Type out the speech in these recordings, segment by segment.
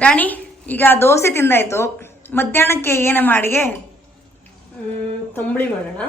ರಾಣಿ ಈಗ ದೋಸೆ ತಿಂದಾಯ್ತು. ಮಧ್ಯಾಹ್ನಕ್ಕೆ ಏನಮ್ಮ ಅಡಿಗೆ ತಂಬಳಿ ಮಾಡೋಣ.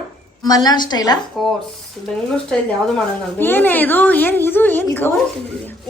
ಮಲ್ನಾಡ್ ಸ್ಟೈಲಾ ಕೋರ್ಸ್ ಬೆಂಗಳೂರು ಸ್ಟೈಲ್ ಯಾವುದು ಮಾಡೋಣ ಏನೇ ಇದು? ಏನು ಇದು? ಏನ್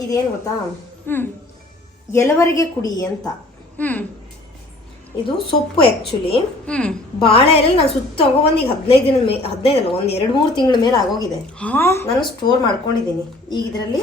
ಇದೇನು ಗೊತ್ತಾ? ಹ್ಮ್. ಎಲವರಿಗೆ ಕುಡಿ ಅಂತ. ಹ್ಮ್. ಇದು ಸೊಪ್ಪು ಆ್ಯಕ್ಚುಲಿ ಬಾಳೆ ಎಲೆ ನಾನು ಸುತ್ತ ಒಂದು ಈಗ ಹದಿನೈದು ದಿನ ಮೇ ಹದಿನೈದು ಅಲ್ಲ ಒಂದು ಎರಡು ಮೂರು ತಿಂಗಳ ಮೇಲೆ ಆಗೋಗಿದೆ. ಹಾ? ನಾನು ಸ್ಟೋರ್ ಮಾಡ್ಕೊಂಡಿದ್ದೀನಿ. ಈಗ ಇದರಲ್ಲಿ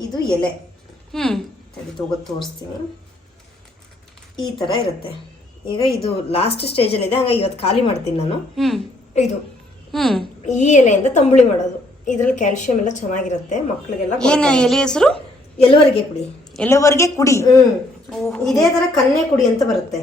ಇದು ಎಲೆ. ತಗೋದು ತೋರಿಸ್ತೀನಿ. ಈ ಥರ ಇರುತ್ತೆ. ಈಗ ಇದು ಲಾಸ್ಟ್ ಸ್ಟೇಜಲ್ಲಿದೆ ಹಂಗ ಇವತ್ತು ಖಾಲಿ ಮಾಡ್ತೀನಿ ನಾನು. ಇದು. ಈ ಎಲೆಯಿಂದ ತಂಬುಳಿ ಮಾಡೋದು. ಇದರಲ್ಲಿ ಕ್ಯಾಲ್ಸಿಯಂ ಎಲ್ಲ ಚೆನ್ನಾಗಿರುತ್ತೆ ಮಕ್ಕಳಿಗೆಲ್ಲ ಏನು ಎಲೆ ಹೆಸರು? ಎಲ್ಲವರಿಗೆ ಕುಡಿ. ಎಲ್ಲವರಿಗೆ ಕುಡಿ. ಹ್ಮ್. ಇದೇ ತರ ಕನ್ನೆ ಕುಡಿ ಅಂತ ಬರುತ್ತೆ.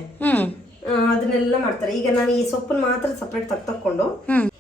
ಅದನ್ನೆಲ್ಲ ಮಾಡ್ತಾರೆ. ಈಗ ನಾನು ಈ ಸೊಪ್ಪನ್ನ ಮಾತ್ರ ಸಪ್ರೇಟ್ ತಗ್ ತಕ್ಕೊಂಡು.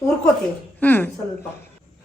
ಹುರ್ಕೋತೀನಿ. ಸ್ವಲ್ಪ.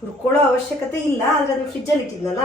ಹುರ್ಕೊಳ್ಳೋ ಅವಶ್ಯಕತೆ ಇಲ್ಲ ಆದ್ರೆ ಅದನ್ನ ಫ್ರಿಜ್ಜಲ್ಲಿ ಇಟ್ಟಿದ್ನಲ್ಲ?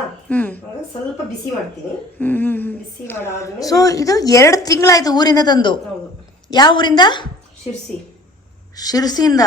ಸ್ವಲ್ಪ ಬಿಸಿ ಮಾಡ್ತೀನಿ. ಬಿಸಿ ಮಾಡಾದ್ಮೇಲೆ ಸೊ ಇದು ಎರಡು ತಿಂಗಳಾಯ್ತು ಊರಿಂದ ತಂದು? ಹೌದು. ಯಾವ ಊರಿಂದ? ಶಿರ್ಸಿ. ಶಿರ್ಸಿಯಿಂದ?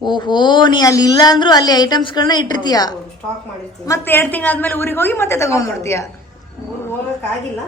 ಓಹೋ ನೀ ಅಲ್ಲಿ ಇಲ್ಲ ಅಂದ್ರು ಅಲ್ಲಿ ಐಟಮ್ಸ್ಗಳನ್ನ ಇಟ್ಟಿರ್ತೀಯ? ಸ್ಟಾಕ್ ಮಾಡಿರ್ತೀನಿ. ಮತ್ತೆ ಎರಡು ತಿಂಗಳಾದ್ಮೇಲೆ ಊರಿಗೆ ಹೋಗಿ ಮತ್ತೆ ತಗೊಂಡ್ಬಿಡ್ತೀಯ ಊರಿಗೆ ಹೋಗಕ್ಕಾಗಿಲ್ಲ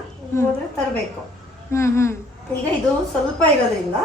ಹೋದ್ರೆ ತರಬೇಕು. ಹ್ಮ್ ಹ್ಮ್. ಈಗ ಇದು ಸ್ವಲ್ಪ ಇರೋದ್ರಿಂದ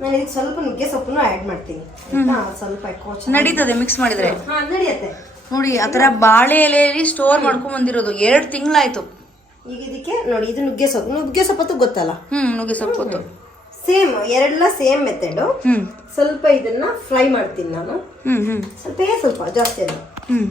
ನಾನು ಇದಕ್ಕೆ ಸ್ವಲ್ಪ ನುಗ್ಗೆ ಸೊಪ್ಪನ್ನು ಆ್ಯಡ್ ಮಾಡ್ತೀನಿ. ಆಯ್ತಾ? ಸ್ವಲ್ಪ ನಡೀತದೆ ಮಿಕ್ಸ್ ಮಾಡಿದ್ರೆ? ಹಾ ನಡೆಯುತ್ತೆ. ನೋಡಿ ಆತರ ಬಾಳೆ ಎಲೆಯಲ್ಲಿ ಸ್ಟೋರ್ ಮಾಡ್ಕೊಂಡ್ ಬಂದಿರೋದು. ಎರಡು ತಿಂಗಳಾಯ್ತು. ಈಗ ಇದಕ್ಕೆ ನೋಡಿ ಇದು ನುಗ್ಗೆ ಸೊಪ್ಪು. ನುಗ್ಗೆ ಸೊಪ್ಪತ್ತು ಗೊತ್ತಲ್ಲ? ಹ್ಮ್ ನುಗ್ಗೆ ಸೊಪ್ಪು ಗೊತ್ತು ಸೇಮ್ ಎರಡೆಲ್ಲ ಸೇಮ್ ಮೆಥಡು ಹ್ಮ್. ಸ್ವಲ್ಪ ಇದನ್ನ ಫ್ರೈ ಮಾಡ್ತೀನಿ ನಾನು. ಸ್ವಲ್ಪ ಹ್ಮ್. ಸ್ವಲ್ಪೇ ಸ್ವಲ್ಪ ಜಾಸ್ತಿ ಅಲ್ಲ. ಹ್ಮ್.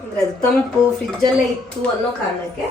ಅಂದ್ರೆ ಅದು ತಂಪು ಫ್ರಿಜ್ಜಲ್ಲೇ ಇತ್ತು ಅನ್ನೋ ಕಾರಣಕ್ಕೆ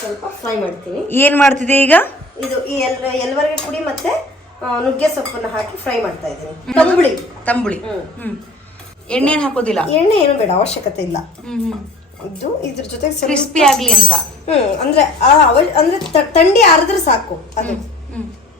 ಸ್ವಲ್ಪ ಫ್ರೈ ಮಾಡ್ತೀನಿ. ಏನ್ ಮಾಡ್ತಿದೆ ಈಗ? ಇದು ಈ ಎಲ್ ಎಲ್ವರೆಗೆ ಪುಡಿ ಮತ್ತೆ ನುಗ್ಗೆ ಸೊಪ್ಪನ್ನ ಹಾಕಿ ಫ್ರೈ ಮಾಡ್ತಾ ಇದ್ದೀನಿ. ತಂಬುಳಿ. ತಂಬುಳಿ. ಎಣ್ಣೆ ಏನು ಎಣ್ಣೆನ್ ಹಾಕೋದಿಲ್ಲ? ಎಣ್ಣೆ ಏನು ಬೇಡ ಅವಶ್ಯಕತೆ ಇಲ್ಲ. ಇದು ಇದ್ರ ಜೊತೆ ಕ್ರಿಸ್ಪಿ ಆಗ್ಲಿ ಅಂತ. ಹ್ಮ್ ಅಂದ್ರೆ ಅಂದ್ರೆ ತಂಡಿ ಅರ್ದ್ರೆ ಆರಿದ್ರೆ ಸಾಕು ಅದು.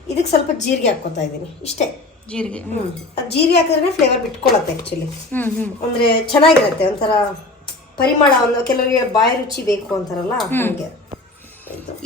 ಇದಕ್ಕೆ ಸ್ವಲ್ಪ ಜೀರಿಗೆ ಹಾಕೋತಾ ಇದ್ದೀನಿ ಇಷ್ಟೇ. ಜೀರಿಗೆ ಹ್ಮ್. ಅದು ಜೀರಿಗೆ ಹಾಕಿದ್ರೆ ಫ್ಲೇವರ್ ಬಿಟ್ಕೊಳತ್ತೆ ಆಕ್ಚುಲಿ ಅಂದ್ರೆ ಚೆನ್ನಾಗಿರುತ್ತೆ ಒಂಥರ ಪರಿಮಳ ಒಂದು ಕೆಲವರಿಗೆ ಬಾಯಿ ರುಚಿ ಬೇಕು ಅಂತಾರಲ್ಲ ಹಾಗೆ.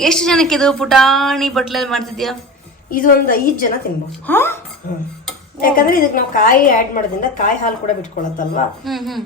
ಎಷ್ಟು ಜನಕ್ಕೆ ಇದು ಪುಟಾಣಿ ಬಟ್ಲಲ್ಲಿ ಮಾಡ್ತಿದ್ಯಾ ಇದು ಒಂದು ಐದು ಜನ ತಿನ್ಬೋದು. ಹಾ? ಯಾಕಂದ್ರೆ ಇದಕ್ಕೆ ನಾವು ಕಾಯಿ ಆ್ಯಡ್ ಮಾಡೋದ್ರಿಂದ ಕಾಯಿ ಹಾಲು ಕೂಡ ಬಿಟ್ಕೊಳತ್ತಲ್ವಾ?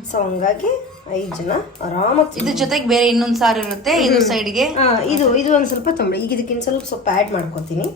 ಸೊ ಹಂಗಾಗಿ ಐದು ಜನ ಆರಾಮಾಗಿ ಇದ್ರ ಜೊತೆಗೆ ಬೇರೆ ಇನ್ನೊಂದು ಸಾರು ಇರುತ್ತೆ ಇದು ಸೈಡ್ಗೆ ಇದು ಇದು ಒಂದು ಸ್ವಲ್ಪ ತೊಂಬಳಿ ಈಗ ಇದಕ್ಕಿಂತ ಸ್ವಲ್ಪ ಸ್ವಲ್ಪ ಆ್ಯಡ್ ಮಾಡ್ಕೊತೀನಿ.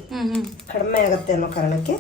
ಕಡಿಮೆ ಆಗುತ್ತೆ ಅನ್ನೋ ಕಾರಣಕ್ಕೆ.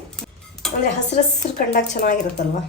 ಅಂದ್ರೆ ಹಸಿರು ಹಸಿರು ಕಂಡಾಗ ಚೆನ್ನಾಗಿರುತ್ತಲ್ವಾ?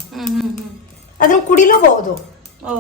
ಅದನ್ನ ಕುಡಿಲೂಬಹುದು ಓ.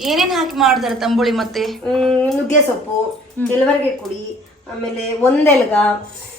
ಏನೇನ್ ಹಾಕಿ ಮಾಡ್ತಾರೆ ತಂಬುಳಿ ಮತ್ತೆ? ಹ್ಮ್, ನುಗ್ಗೆ ಸೊಪ್ಪು ಕೆಲವರಿಗೆ ಕುಡಿ ಆಮೇಲೆ ಒಂದೆಲ್ಗ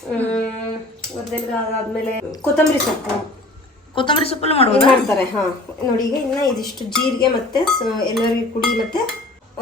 ಹ್ಮ್, ಒಂದೆಲ್ಗ ಆದ್ಮೇಲೆ ಕೊತ್ತಂಬರಿ ಸೊಪ್ಪು. ಕೊತ್ತಂಬರಿ ಸೊಪ್ಪಲ್ಲಿ ಮಾಡ್ಬೋದು? ಮಾಡ್ತಾರೆ ಹಾ. ನೋಡಿ ಈಗ ಇನ್ನ ಇದಿಷ್ಟು ಜೀರಿಗೆ ಮತ್ತೆ ಎಲ್ಲರಿಗೆ ಕುಡಿ ಮತ್ತೆ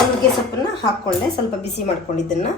ನುಗ್ಗೆ ಸೊಪ್ಪನ್ನ ಹಾಕೊಂಡೆ ಸ್ವಲ್ಪ ಬಿಸಿ ಮಾಡ್ಕೊಂಡಿದ್ದನ್ನ.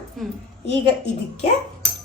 ಈಗ ಇದಕ್ಕೆ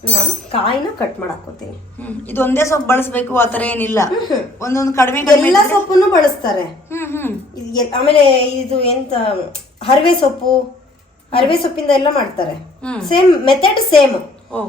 ನಾನು ಕಾಯಿನ ಕಟ್ ಮಾಡಾಕೋತೀನಿ. ಇದು ಒಂದೇ ಸೊಪ್ಪು ಬಳಸ್ಬೇಕು ಆತರ ಏನಿಲ್ಲ. ಒಂದೊಂದು ಕಡಿಮೆ ಎಲ್ಲ ಸೊಪ್ಪನ್ನು ಬಳಸ್ತಾರೆ. ಆಮೇಲೆ ಇದು ಎಂತ ಹರಿವೆ ಸೊಪ್ಪು ಹರಿವೆ ಸೊಪ್ಪಿಂದ ಎಲ್ಲ ಮಾಡ್ತಾರೆ. Same method same.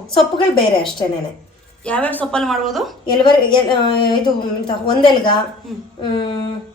ಸೊಪ್ಪುಗಳು ಬೇರೆ ಅಷ್ಟೇನೆ ಯಾವ್ಯಾವ ಸೊಪ್ಪಲ್ಲಿ ಮಾಡ್ಬೋದು? ಎಲ್ವರ್ ಎಲ್- ಇದು ಎಂತ ಒಂದೆಲ್ಗ.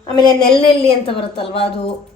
ಆಮೇಲೆ ನೆಲ್ನೆಲ್ಲಿ ಅಂತ ಬರುತ್ತಲ್ವಾ ಅದು?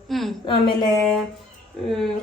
ಆಮೇಲೆ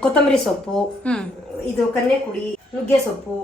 ಕೊತ್ತಂಬರಿ ಸೊಪ್ಪು ಇದು ಕನ್ನೆ ಕುಡಿ ನುಗ್ಗೆ ಸೊಪ್ಪು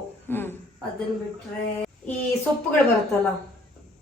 ಅದನ್ನ ಬಿಟ್ರೆ ಈ ಸೊಪ್ಪುಗಳು ಬರುತ್ತಲ್ಲ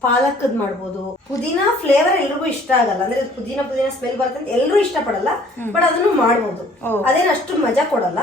ಪಾಲಕದ್ ಮಾಡ್ಬೋದು. ಪುದೀನ ಫ್ಲೇವರ್ ಎಲ್ರಿಗೂ ಇಷ್ಟ ಆಗಲ್ಲ. ಅಂದ್ರೆ ಪುದೀನ ಪುದೀನ ಸ್ಮೆಲ್ ಬರುತ್ತೆ ಅಂತ ಎಲ್ಲರೂ ಇಷ್ಟಪಡಲ್ಲ ಬಟ್ ಅದನ್ನು ಮಾಡ್ಬೋದು. ಅದೇನು ಅಷ್ಟು ಮಜಾ ಕೊಡಲ್ಲ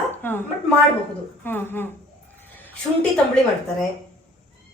ಬಟ್ ಮಾಡಬಹುದು ಶುಂಠಿ ತಂಬುಳಿ ಮಾಡ್ತಾರೆ.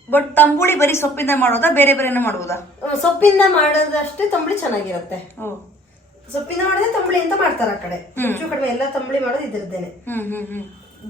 ಬಟ್ ತಂಬುಳಿ ಬರೀ ಸೊಪ್ಪಿಂದ ಮಾಡೋದಾ ಬೇರೆ ಬೇರೆನ ಮಾಡ್ಬೋದಾ? ಸೊಪ್ಪಿಂದ ಮಾಡೋದಷ್ಟೇ ತಂಬುಳಿ ಚೆನ್ನಾಗಿರುತ್ತೆ. ಓ ಸೊಪ್ಪಿಂದ ಮಾಡಿದ್ರೆ ತಂಬಳಿ ಅಂತ ಮಾಡ್ತಾರೆ ಆ ಕಡೆ. ಹೆಚ್ಚು ಕಡಿಮೆ ಎಲ್ಲ ತಂಬಳಿ ಮಾಡೋದು ಇದ್ರದ್ದೇನೆ.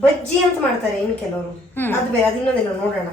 ಬಜ್ಜಿ ಅಂತ ಮಾಡ್ತಾರೆ ಇನ್ನು ಕೆಲವರು. ಅದು ಬೇರೆ ಅದಿನ್ನೊಂದಿಲ್ಲ ನೋಡೋಣ.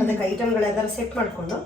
ಅದಕ್ಕೆ ಐಟಮ್ಗಳೆಲ್ಲ ಸೆಟ್ ಮಾಡ್ಕೊಂಡು.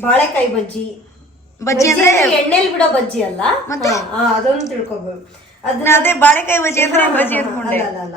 ಬಾಳೆಕಾಯಿ ಬಜ್ಜಿ. ಬಜ್ಜಿ ಅಂದ್ರೆ ಎಣ್ಣೆಲಿ ಬಿಡೋ ಬಜ್ಜಿ ಅಲ್ಲ? ಮತ್ತೆ? ಅದೊಂದು ತಿಳ್ಕೊಬೋದು. ಅದನ್ನ ಅದೇ ಬಾಳೆಕಾಯಿ ಬಜ್ಜಿ ಅಂದ್ರೆ ಬಜ್ಜಿ ಅನ್ಕೊಂಡೆ ಅಲ್ಲ ಅಲ್ಲ ಅಲ್ಲ.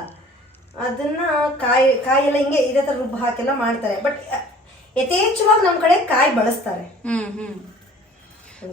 ಅದನ್ನ ಕಾಯಿ ಕಾಯಿ ಎಲ್ಲ ಹಿಂಗೆ ಇದೇ ತರ ರುಬ್ಬ ಹಾಕೆಲ್ಲ ಮಾಡ್ತಾರೆ. ಬಟ್ ಯಥೇಚ್ಛವಾಗಿ ನಮ್ ಕಡೆ ಕಾಯಿ ಬಳಸ್ತಾರೆ. ಹ್ಮ್ ಹ್ಮ್.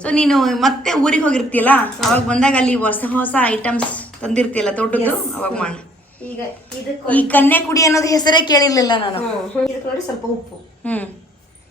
ಸೊ ನೀನು ಮತ್ತೆ ಊರಿಗೆ ಹೋಗಿರ್ತೀಯಲ್ಲ? ಅವಾಗ ಬಂದಾಗ ಅಲ್ಲಿ ಹೊಸ ಹೊಸ ಐಟಮ್ಸ್ ತಂದಿರ್ತೀಯಲ್ಲ ತೋಟದ್ದು? ಅವಾಗ ಮಾಡ. ಈಗ ಇದಕ್ಕೆ ಈ ಕನ್ಯಾ ಕುಡಿ ಅನ್ನೋದು ಹೆಸರೇ ಕೇಳಿರ್ಲಿಲ್ಲ ನಾನು. ಇದಕ್ಕೆ ನೋಡಿ ಸ್ವಲ್ಪ ಉಪ್ಪು. ಹ್ಮ್.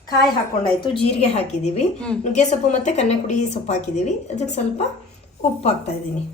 ಕಾಯಿ ಹಾಕೊಂಡಾಯ್ತು ಜೀರಿಗೆ ಹಾಕಿದೀವಿ. ನುಗ್ಗೆ ಸೊಪ್ಪು ಮತ್ತೆ ಕನ್ನೆಕುಡಿ ಸೊಪ್ಪು ಹಾಕಿದೀವಿ. ಅದಕ್ಕೆ ಸ್ವಲ್ಪ ಉಪ್ಪು ಹಾಕ್ತಾ ಇದ್ದೀನಿ.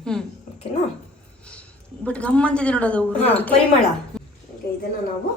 ಓಕೆನಾ ಬಟ್ ಗಮ್ಮಂತಿದೆ ನೋಡೋದು ಹಾ ಪರಿಮಳ. ಈಗ ಇದನ್ನ ನಾವು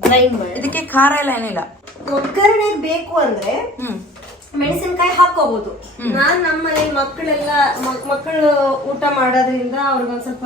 ಗ್ರೈಂಡ್ ಮಾಡಿ ಇದಕ್ಕೆ ಖಾರ ಎಲ್ಲ ಏನಿಲ್ಲ. ಒಗ್ಗರಣೆ ಬೇಕು ಅಂದ್ರೆ ಹ್ಮ್. ಮೆಣಸಿನಕಾಯಿ ಹಾಕೋಬಹುದು ನಾನ್ ನಮ್ಮ ಮನೇಲಿ ಮಕ್ಕಳೆಲ್ಲ ಮಕ್- ಮಕ್ಕಳು ಊಟ ಮಾಡೋದ್ರಿಂದ ಅವ್ರಿಗೊಂದ್ ಸ್ವಲ್ಪ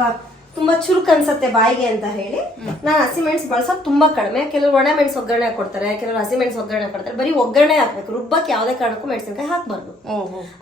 ತುಂಬಾ ಚುರುಕ್ ಅನ್ಸತ್ತೆ ಬಾಯಿಗೆ ಅಂತ ಹೇಳಿ. ನಾನು ಹಸಿಮೆಣಸು ಬಳಸೋದು ತುಂಬಾ ಕಡಿಮೆ. ಕೆಲವರು ಒಣ ಮೆಣಸು ಒಗ್ಗರಣೆ ಕೊಡ್ತಾರೆ ಕೆಲವರು ಹಸಿಮೆಣಸು ಒಗ್ಗರಣೆ ಕೊಡ್ತಾರೆ. ಬರೀ ಒಗ್ಗರಣೆ ಹಾಕ್ಬೇಕು. ರುಬ್ಬಕ್ಕೆ ಯಾವುದೇ ಕಾರಣಕ್ಕೂ ಮೆಣಸಿನ್ಕಾಯಿ ಹಾಕ್ಬಾರ್ದು.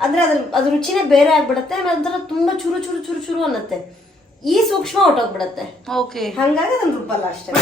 ಅಂದ್ರೆ ಅದ್ರ ಅದ್ರ ರುಚಿನೇ ಬೇರೆ ಆಗ್ಬಿಡುತ್ತೆ ಅದರ ತುಂಬಾ ಚುರು ಚುರು ಚುರು ಚುರು ಅನ್ನತ್ತೆ. ಈ ಸೂಕ್ಷ್ಮ ಹೊಟ್ಟೋಗ್ಬಿಡತ್ತೆ ಓಕೆ. ಹಂಗಾಗಿ ಅದನ್ನ ರುಬ್ಬಲ್ಲ ಅಷ್ಟೇ.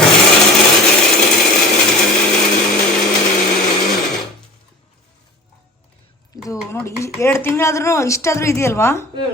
ಇದು ನೋಡಿ ಎರಡು ತಿಂಗಳಾದ್ರೂ ಇಷ್ಟಾದ್ರೂ ಇದೆಯಲ್ವಾ?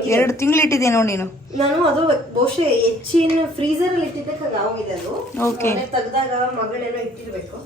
ಎರಡು ತಿಂಗಳು ಇಟ್ಟಿದೆ ನೋಡಿ ನೀನು? ನಾನು ಅದು ಬಹುಶಃ ಹೆಚ್ಚಿನ ಫ್ರೀಸರ್ ಅಲ್ಲಿ ಇಟ್ಟಿದ್ದಕ್ಕೆ ಅದು. ಮನೆ ತೆಗ್ದಾಗ ಮಗಳೇನೋ ಇಟ್ಟಿರ್ಬೇಕು.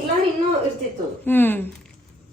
ಇಲ್ಲಾಂದ್ರೆ ಇನ್ನೂ ಇರ್ತಿತ್ತು. ಹ್ಮ್.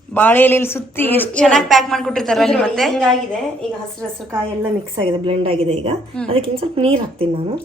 ಬಾಳೆ ಎಲೆಯಲ್ಲಿ ಸುತ್ತಿ ಎಷ್ಟು ಚೆನ್ನಾಗಿ ಪ್ಯಾಕ್ ಮಾಡ್ಕೊಟ್ಟಿರ್ತಾರಲ್ಲ ಅಲ್ಲಿ ಮತ್ತೆ? ಹಿಂಗಾಗಿದೆ ಈಗ ಹಸಿರು ಹಸಿರು ಕಾಯಿ ಎಲ್ಲ ಮಿಕ್ಸ್ ಆಗಿದೆ ಬ್ಲೆಂಡ್ ಆಗಿದೆ ಈಗ. ಅದಕ್ಕೆ ಇನ್ನು ಸ್ವಲ್ಪ ನೀರ್ ಹಾಕ್ತೀನಿ ನಾನು.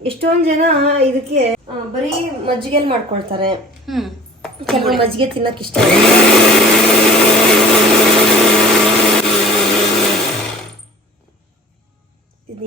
ಎಷ್ಟೊಂದ್ ಜನ ಇದಕ್ಕೆ ಬರೀ ಮಜ್ಜಿಗೆಲ್ ಮಾಡ್ಕೊಳ್ತಾರೆ. ಹ್ಮ್. ಮಜ್ಜಿಗೆ ತಿನ್ನಕ್ಕೆ ಇಷ್ಟ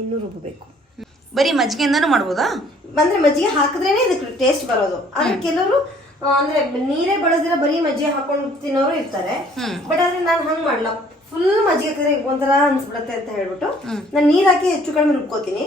ಇನ್ನೂ ರುಬ್ಬಬೇಕು ಬರೀ ಮಜ್ಜಿಗೆಯಿಂದನೂ ಮಾಡ್ಬೋದಾ? ಅಂದ್ರೆ ಮಜ್ಜಿಗೆ ಹಾಕಿದ್ರೇನೆ ಇದಕ್ಕೆ ಟೇಸ್ಟ್ ಬರೋದು. ಆದ್ರೆ ಕೆಲವರು ಅಂದ್ರೆ ನೀರೇ ಬಳಸಿದ್ರೆ ಬರೀ ಮಜ್ಜಿಗೆ ಹಾಕೊಂಡು ತಿನ್ನೋರು ಇರ್ತಾರೆ. ಬಟ್ ಆದ್ರೆ ನಾನು ಹಂಗ್ ಮಾಡಲ್ಲ ಫುಲ್ ಮಜ್ಜಿಗೆ ಹಾಕಿದ್ರೆ ಒಂಥರ ಅನ್ಸ್ಬಿಡತ್ತೆ ಅಂತ ಹೇಳ್ಬಿಟ್ಟು ನಾನು ನೀರ್ ಹಾಕಿ ಹೆಚ್ಚು ಕಡಿಮೆ ರುಬ್ಕೋತೀನಿ.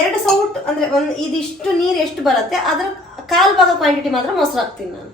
ಎರಡು ಸೌಟ್ ಅಂದ್ರೆ ಒಂದ್ ಇದಿಷ್ಟು ನೀರ್ ಎಷ್ಟು ಬರುತ್ತೆ ಅದ್ರ ಕಾಲ್ ಭಾಗ ಕ್ವಾಂಟಿಟಿ ಮಾತ್ರ ಮೊಸರು ಹಾಕ್ತೀನಿ ನಾನು.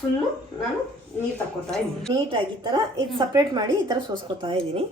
ಫುಲ್ಲು ನಾನು ನೀರು ತಕ್ಕೋತಾ ಇದ್ದೀನಿ. ನೀಟಾಗಿ ಈ ತರ ಇದು ಸಪ್ರೇಟ್ ಮಾಡಿ ಈ ತರ ಸೋಸ್ಕೋತಾ ಇದ್ದೀನಿ.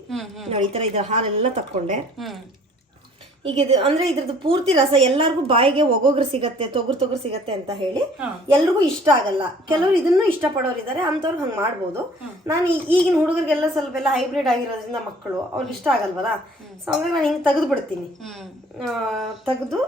ನೋಡಿ ಈ ತರ ಇದ್ರ ಹಾಲೆಲ್ಲ ತಕ್ಕೊಂಡೆ. ಈಗ ಇದು ಅಂದ್ರೆ ಇದ್ರದ್ದು ಪೂರ್ತಿ ರಸ ಎಲ್ಲರಿಗೂ ಬಾಯಿಗೆ ಒಗೊಗ್ರು ಸಿಗತ್ತೆ ತೊಗರು ತೊಗರು ಸಿಗತ್ತೆ ಅಂತ ಹೇಳಿ ಎಲ್ರಿಗೂ ಇಷ್ಟ ಆಗಲ್ಲ. ಕೆಲವರು ಇದನ್ನು ಇಷ್ಟಪಡೋರು ಇದ್ದಾರೆ ಅಂತವ್ರಿಗೆ ಹಂಗ ಮಾಡ್ಬೋದು. ನಾನು ಈಗಿನ ಹುಡುಗರಿಗೆಲ್ಲ ಸ್ವಲ್ಪ ಎಲ್ಲ ಹೈಬ್ರಿಡ್ ಆಗಿರೋದ್ರಿಂದ ಮಕ್ಕಳು ಅವ್ರಿಗೆ ಇಷ್ಟ ಆಗಲ್ವಲ್ಲ? ಸೊ ಹಂಗಾಗಿ ನಾನು ಹಿಂಗೆ ತೆಗೆದು ಬಿಡ್ತೀನಿ. ತೆಗೆದು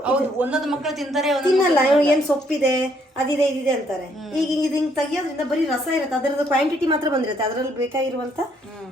ಒಂದೊಂದು ಮಕ್ಕಳು ತಿಂತಾರೆ ತಿನ್ನಲ್ಲ ಏನು ಏನ್ ಸೊಪ್ಪಿದೆ ಅದಿದೆ ಇದಿದೆ ಅಂತಾರೆ. ಈಗ ಇದು ಹಿಂಗ್ ತೆಗಿಯೋದ್ರಿಂದ ಬರೀ ರಸ ಇರುತ್ತೆ ಅದರದ್ದು ಕ್ವಾಂಟಿಟಿ ಮಾತ್ರ ಬಂದಿರುತ್ತೆ ಅದರಲ್ಲಿ ಬೇಕಾಗಿರುವಂತ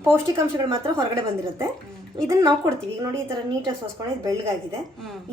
ಪೌಷ್ಟಿಕಾಂಶಗಳು ಮಾತ್ರ ಹೊರಗಡೆ ಬಂದಿರುತ್ತೆ. ಇದನ್ನ ನಾವು ಕೊಡ್ತೀವಿ. ಈಗ ನೋಡಿ ಈ ತರ ನೀಟಾಗಿ ಸೋಸ್ಕೊಂಡು ಇದು ಬೆಳ್ಳಗಾಗಿದೆ.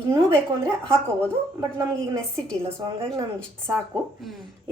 ಇನ್ನೂ ಬೇಕು ಅಂದ್ರೆ ಹಾಕೋಬಹುದು ಬಟ್ ನಮ್ಗೆ ಈಗ ನೆಸಿಟಿ ಇಲ್ಲ ಸೊ ಹಂಗಾಗಿ ನಮ್ಗೆ ಇಷ್ಟು ಸಾಕು.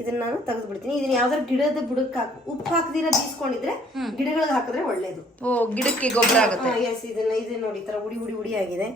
ಇದನ್ನ ನಾನು ತೆಗೆದು ಬಿಡ್ತೀನಿ ಇದನ್ನ ಯಾವ್ದಾದ್ರು ಗಿಡದ ಬುಡಕ್ಕೆ ಹಾಕಿ ಉಪ್ಪು ಹಾಕದಿರ ಬೀಸ್ಕೊಂಡಿದ್ರೆ ಗಿಡಗಳಿಗೆ ಹಾಕಿದ್ರೆ ಒಳ್ಳೇದು. ಓ ಗಿಡಕ್ಕೆ ಗೊಬ್ಬರ ಆಗುತ್ತೆ. ಎಸ್ ಇದನ್ನ ಇದು ನೋಡಿ ಈ ತರ ಉಡಿ ಉಡಿ ಉಡಿ ಆಗಿದೆ.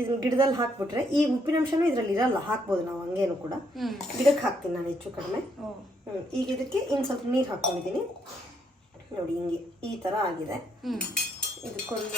ಇದನ್ನ ಗಿಡದಲ್ಲಿ ಹಾಕ್ಬಿಟ್ರೆ ಈ ಉಪ್ಪಿನಂಶನೂ ಇದ್ರಲ್ಲಿ ಇರಲ್ಲ. ಹಾಕ್ಬೋದು ನಾವು ಹಂಗೇನು ಕೂಡ. ಗಿಡಕ್ಕೆ ಹಾಕ್ತೀನಿ ನಾನು ಹೆಚ್ಚು ಕಡಿಮೆ. ಈಗ ಇದಕ್ಕೆ ಇನ್ನು ಸ್ವಲ್ಪ ನೀರು ಹಾಕೊಂಡಿದೀನಿ ನೋಡಿ ಹಿಂಗೆ ಈ ಥರ ಆಗಿದೆ. ಇದಕ್ಕೊಂದು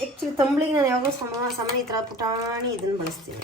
ಆ್ಯಕ್ಚುಲಿ ತಂಬ್ಳಿಗೆ ನಾನು ಯಾವಾಗಲೂ ಸಮ ಸಮಾನ ಈ ಥರ ಪುಟಾಣಿ ಇದನ್ನು ಬಳಸ್ತೀನಿ.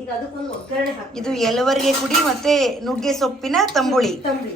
ಈಗ ಅದಕ್ಕೊಂದು ಒಗ್ಗರಣೆ ಹಾಕಿ ಇದು ಎಲವರಿಗೆ ಕುಡಿ ಮತ್ತೆ ನುಗ್ಗೆ ಸೊಪ್ಪಿನ ತಂಬುಳಿ. ತಂಬುಳಿ.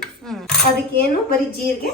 ಅದಕ್ಕೇನು ಬರೀ ಜೀರಿಗೆ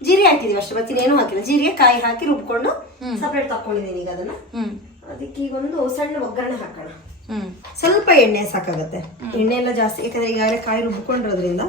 ಜೀರಿಗೆ ಹಾಕಿದೀವಿ ಅಷ್ಟೇ ಮತ್ತೆ ಏನು ಹಾಕಿಲ್ಲ. ಜೀರಿಗೆ ಕಾಯಿ ಹಾಕಿ ರುಬ್ಕೊಂಡು ಸಪ್ರೇಟ್ ತಕ್ಕೊಂಡಿದ್ದೀನಿ ಈಗ ಅದನ್ನ. ಅದಕ್ಕೆ ಈಗ ಒಂದು ಸಣ್ಣ ಒಗ್ಗರಣೆ ಹಾಕೋಣ. ಸ್ವಲ್ಪ ಎಣ್ಣೆ ಸಾಕಾಗತ್ತೆ. ಎಣ್ಣೆ ಎಲ್ಲ ಜಾಸ್ತಿ ಯಾಕಂದ್ರೆ ಈಗಾಗಲೇ ಕಾಯಿ ರುಬ್ಕೊಂಡಿರೋದ್ರಿಂದ.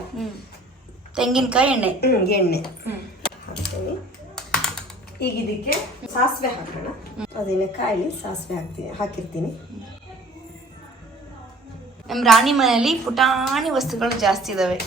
ತೆಂಗಿನಕಾಯಿ ಎಣ್ಣೆ. ಹ್ಮ್ ಎಣ್ಣೆ. ಹಾಕ್ತೀನಿ. ಈಗ ಇದಕ್ಕೆ ಸಾಸಿವೆ ಹಾಕೋಣ. ಅದನ್ನ ಕಾಯಿ ಸಾಸಿವೆ ಹಾಕ್ತೀನಿ, ಹಾಕಿರ್ತೀನಿ. ನಮ್ಮ ರಾಣಿ ಮನೆಯಲ್ಲಿ ಪುಟಾಣಿ ವಸ್ತುಗಳು ಜಾಸ್ತಿ ಇದಾವೆ.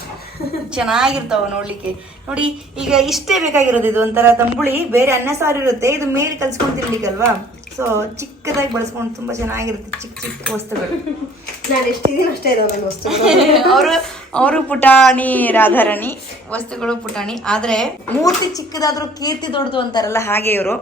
ಚೆನ್ನಾಗಿರ್ತಾವ ನೋಡ್ಲಿಕ್ಕೆ. ನೋಡಿ, ಈಗ ಇಷ್ಟೇ ಬೇಕಾಗಿರೋದು ಇದು ಒಂಥರ ತಂಬುಳಿ, ಬೇರೆ ಅನ್ನ ಸಾರು ಇರುತ್ತೆ, ಇದು ಮೇಲೆ ಕಲ್ಸ್ಕೊಂಡು ತಿನ್ಲಿಕ್ಕಲ್ವಾ ಸೊ ಚಿಕ್ಕದಾಗಿ ಬಳಸ್ಕೊಂಡು ತುಂಬಾ ಚೆನ್ನಾಗಿರುತ್ತೆ ಚಿಕ್ಕ ಚಿಕ್ಕ ವಸ್ತುಗಳು. ನಾನು ಎಷ್ಟಿದ್ದೀನಿ ಅಷ್ಟೇ ಇದಾವೆ ನನ್ನ ವಸ್ತು ಅವರು ಅವರು ಪುಟಾಣಿ ರಾಧಾರಾಣಿ ವಸ್ತುಗಳು ಪುಟಾಣಿ. ಆದ್ರೆ ಮೂರ್ತಿ ಚಿಕ್ಕದಾದ್ರೂ ಕೀರ್ತಿ ದೊಡ್ಡದು ಅಂತಾರಲ್ಲ ಹಾಗೆ ಇವರು.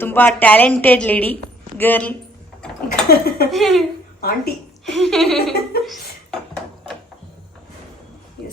ತುಂಬಾ ಟ್ಯಾಲೆಂಟೆಡ್ ಲೇಡಿ ಗರ್ಲ್. ಆಂಟಿ.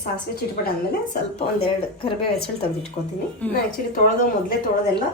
ಸಾಸಿವೆ ಚಿಟ್ಪಟ ಆದ್ಮೇಲೆ ಸ್ವಲ್ಪ ಒಂದೆರಡು ಕರಿಬೇವು ಹೆಸರು ತೆಗೆದಿಟ್ಕೋತೀನಿ ನಾನು ಆ್ಯಕ್ಚುಲಿ ತೊಳೆದು ಮೊದಲೇ ತೊಳೆದೆಲ್ಲ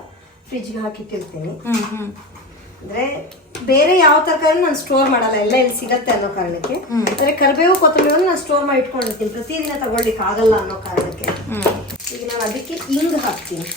ಫ್ರಿಜ್ಗೆ ಹಾಕಿಟ್ಟಿರ್ತೀನಿ. ಅಂದ್ರೆ ಬೇರೆ ಯಾವ ತರಕಾರಿ ನಾನು ಸ್ಟೋರ್ ಮಾಡಲ್ಲ ಎಲ್ಲ ಇಲ್ಲಿ ಸಿಗತ್ತೆ ಅನ್ನೋ ಕಾರಣಕ್ಕೆ. ಅಂದ್ರೆ ಕರಿಬೇವು ಕೊತ್ತಂಬರಿ ನಾನು ಸ್ಟೋರ್ ಮಾಡಿ ಇಟ್ಕೊಂಡಿರ್ತೀನಿ. ಪ್ರತಿದಿನ ತಗೊಳ್ಲಿಕ್ಕೆ ಆಗಲ್ಲ ಅನ್ನೋ ಕಾರಣಕ್ಕೆ. ಈಗ ನಾನು ಅದಕ್ಕೆ ಇಂಗ್ ಹಾಕ್ತೀನಿ.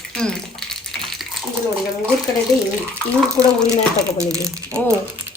ಈಗ ನೋಡಿ ನಮ್ಮ ಊರ್ ಕಡೆ ಇಂಗ್. ಇಂಗ್ ಕೂಡ ಮೇಲೆ ತಗೊಬಂದಿದ್ದೀನಿ. ಓ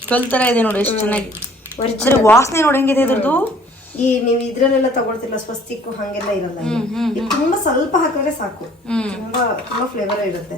ಟ್ವೆಲ್ ತರ ಇದೆ ನೋಡಿ ಎಷ್ಟು ಚೆನ್ನಾಗಿ. ಒರಿಜಿನಲ್ ವಾಸನೆ ನೋಡಂಗಿದೆ ಹೆಂಗಿದೆ ಇದ್ರದ್ದು? ಈ ನೀವು ಇದ್ರಲ್ಲೆಲ್ಲ ತಗೊಳ್ತಿಲ್ಲ ಸ್ವಸ್ತಿಕ್ಕು ಹಂಗೆಲ್ಲ ಇರಲ್ಲ. ಇದು ಸ್ವಲ್ಪ ಹಾಕಿದ್ರೆ ಸಾಕು. ತುಂಬಾ ತುಂಬಾ ಫ್ಲೇವರ್ ಇರುತ್ತೆ.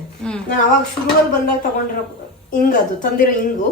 ನಾನು ಅವಾಗ ಶುರುವಲ್ಲಿ ಬಂದಾಗ ತಗೊಂಡಿರೋ ಇಂಗ್ ಅದು ತಂದಿರೋ ಇಂಗು.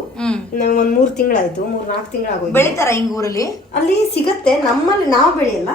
ಒಂದ್ ಮೂರ್ ತಿಂಗಳಾಯ್ತು ಮೂರ್ ನಾಲ್ಕು ತಿಂಗಳಾಗೋಯ್ತು. ಬೆಳಿತಾರ ಹಿಂಗ್ ಊರಲ್ಲಿ? ಅಲ್ಲಿ ಸಿಗತ್ತೆ ನಮ್ಮಲ್ಲಿ ನಾವು ಬೆಳೆಯಲ್ಲ.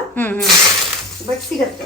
ಬಟ್ ಸಿಗತ್ತೆ.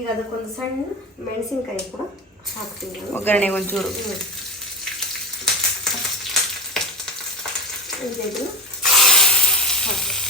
ಈಗ ಅದಕ್ಕೊಂದು ಸಣ್ಣ ಮೆಣಸಿನ್ಕಾಯಿ ಕೂಡ ಹಾಕ್ತೀನಿ ಒಗ್ಗರಣೆ ಒಂಚೂರು.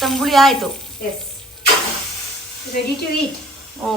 ತಂಬುಳಿ ಆಯ್ತು. ಎಸ್ ರೆಡಿ ಟು ಈಟ್ ಓ.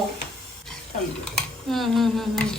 ಹ್ಮ್ ಹ್ಮ್ ಹ್ಮ್ ಹ್ಮ್.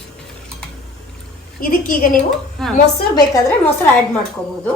ಇದಕ್ಕೀಗ ನೀವು ಮೊಸರು ಬೇಕಾದ್ರೆ ಮೊಸರು ಆಡ್ ಮಾಡ್ಕೋಬಹುದು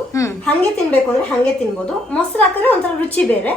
ಹಂಗೆ ತಿನ್ಬೇಕು ಅಂದ್ರೆ ಹಂಗೆ ತಿನ್ಬೋದು. ಮೊಸರು ಹಾಕಿದ್ರೆ ಒಂಥರ ರುಚಿ ಬೇರೆ.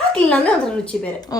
ಹಾಕ್ಲಿಲ್ಲ ಅಂದ್ರೆ ಒಂಥರ ರುಚಿ ಬೇರೆ. ಓ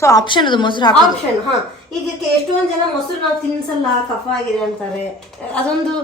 ಸೊ ಆಪ್ಷನ್ ಅದು ಮೊಸರು ಆಪ್ಷನ್ ಹಾ. ಈಗ ಎಷ್ಟೊಂದು ಎಷ್ಟೊಂದ್ ಜನ ಮೊಸರು ನಾವು ತಿನ್ಸಲ್ಲ ಕಫ ಆಗಿದೆ ಅಂತಾರೆ. ಅದೊಂದು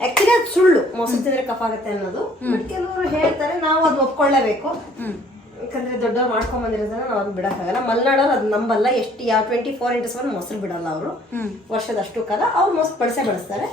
ಆಕ್ಚುಲಿ ಅದು ಸುಳ್ಳು. ಮೊಸರು ತಿಂದ್ರೆ ಕಫ ಆಗುತ್ತೆ ಅನ್ನೋದು ಬಟ್ ಕೆಲವರು ಹೇಳ್ತಾರೆ ನಾವು ಅದು ಒಪ್ಕೊಳ್ಳೇಬೇಕು. ಯಾಕಂದ್ರೆ ದೊಡ್ಡವ್ರು ಮಾಡ್ಕೊಂಡ್ ಬಂದಿರೋದನ್ನ ನಾವು ಅದು ಬಿಡಕ್ಕಾಗಲ್ಲ. ಮಲ್ನಾಡವ್ರು ಅದು ನಂಬಲ್ಲ. ಎಷ್ಟು ಯಾವ ಟ್ವೆಂಟಿ ಫೋರ್ ಇಂಟು ಸೆವೆನ್ ಮೊಸರು ಬಿಡಲ್ಲ ಅವರು. ವರ್ಷದ ಅಷ್ಟು ಕಾಲ ಅವ್ರು ಮೊಸರು ಬಳಸೇ ಬಳಸ್ತಾರೆ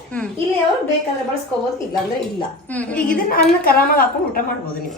ಇಲ್ಲಿ ಅವ್ರು ಬೇಕಾದ್ರೆ ಬಳಸ್ಕೋಬಹುದು ಇಲ್ಲ. ಅಂದ್ರೆ ಇಲ್ಲ ಈಗ ಇದನ್ನ ಅನ್ನ ಕರಾಮಾಗಿ ಹಾಕೊಂಡು ಊಟ ಮಾಡ್ಬೋದು ನೀವು.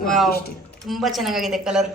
ತುಂಬಾ ಚೆನ್ನಾಗಿದೆ ಕಲರ್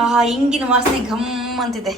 ಆ ಇಂಗಿನ ವಾಸನೆ ಘಮ್ ಅಂತಿದೆ.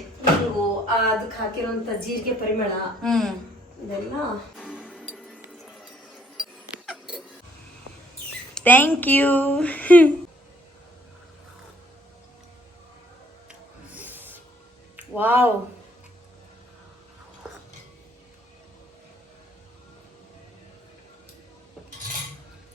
ಅದಕ್ಕೆ ಹಾಕಿರುವಂತ ಜೀರಿಗೆ ಪರಿಮಳ. ಇದೆಲ್ಲ. Thank you wow.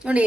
ನೋಡಿ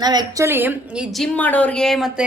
ನಾವು ಆ್ಯಕ್ಚುಲಿ ಈ ಜಿಮ್ ಮಾಡೋರಿಗೆ ಮತ್ತು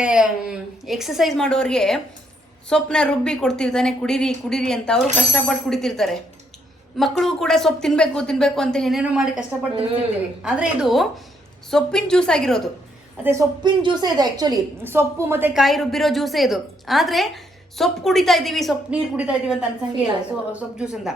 ಎಕ್ಸಸೈಸ್ ಮಾಡೋರಿಗೆ ಸೊಪ್ಪನ್ನ ರುಬ್ಬಿ ಕೊಡ್ತಿರ್ತಾನೆ ತಾನೆ ಕುಡೀರಿ ಕುಡೀರಿ ಅಂತ. ಅವರು ಕಷ್ಟಪಟ್ಟು ಕುಡಿತಿರ್ತಾರೆ. ಮಕ್ಕಳು ಕೂಡ ಸೊಪ್ಪು ತಿನ್ಬೇಕು ತಿನ್ಬೇಕು ಅಂತ ಏನೇನೋ ಮಾಡಿ ಕಷ್ಟಪಟ್ಟು ತಿಂತಿರ್ತೀವಿ. ಆದ್ರೆ ಇದು ಸೊಪ್ಪಿನ ಜ್ಯೂಸ್ ಆಗಿರೋದು. ಅದೇ ಸೊಪ್ಪಿನ ಜ್ಯೂಸೇ ಇದೆ ಆ್ಯಕ್ಚುಲಿ ಸೊಪ್ಪು ಮತ್ತೆ ಕಾಯಿ ರುಬ್ಬಿರೋ ಜ್ಯೂಸೇ ಇದು. ಆದ್ರೆ ಸೊಪ್ಪು ಕುಡಿತಾ ಇದ್ದೀವಿ ಸೊಪ್ಪು ನೀರು ಕುಡಿತಾ ಇದ್ದೀವಿ ಅಂತ ಅನ್ಸಂಗೆ ಇಲ್ಲ ಸೊಪ್ಪು ಜ್ಯೂಸ್ ಅಂತ.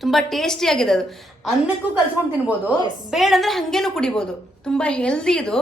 ತುಂಬಾ ಟೇಸ್ಟಿ ಆಗಿದೆ ಅದು. ಅನ್ನಕ್ಕೂ ಕಲ್ಸ್ಕೊಂಡು ತಿನ್ಬೋದು. ಬೇಡ ಅಂದ್ರೆ ಹಂಗೇನು ಕುಡಿಬೋದು. ತುಂಬಾ ಹೆಲ್ದಿ ಇದು.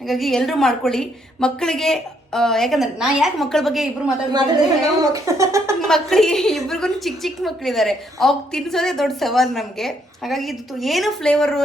ಹಾಗಾಗಿ ಎಲ್ಲರೂ ಮಾಡ್ಕೊಳ್ಳಿ. ಮಕ್ಕಳಿಗೆ ಯಾಕಂದ್ರೆ ನಾ ಯಾಕೆ ಮಕ್ಕಳ ಬಗ್ಗೆ ಇಬ್ರು ಮಾತಾಡ್ತೀನಿ ಮಕ್ಕಳಿಗೆ ಇಬ್ರಿಗೂ ಚಿಕ್ಕ ಚಿಕ್ಕ ಮಕ್ಕಳಿದ್ದಾರೆ ಅವಾಗ ತಿನ್ಸೋದೇ ದೊಡ್ಡ ಸವಾಲು ನಮಗೆ. ಹಾಗಾಗಿ ಇದು ಏನು ಫ್ಲೇವರು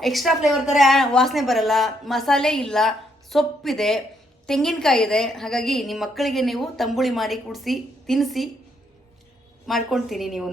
ಎಕ್ಸ್ಟ್ರಾ ಫ್ಲೇವರ್ ಥರ ವಾಸನೆ ಬರಲ್ಲ. ಮಸಾಲೆ ಇಲ್ಲ. ಸೊಪ್ಪಿದೆ. ತೆಂಗಿನಕಾಯಿ ಇದೆ. ಹಾಗಾಗಿ ನಿಮ್ಮ ಮಕ್ಕಳಿಗೆ ನೀವು ತಂಬುಳಿ ಮಾಡಿ ಕುಡಿಸಿ ತಿನ್ನಿಸಿ ಮಾಡ್ಕೊಳ್ತೀನಿ ನೀವು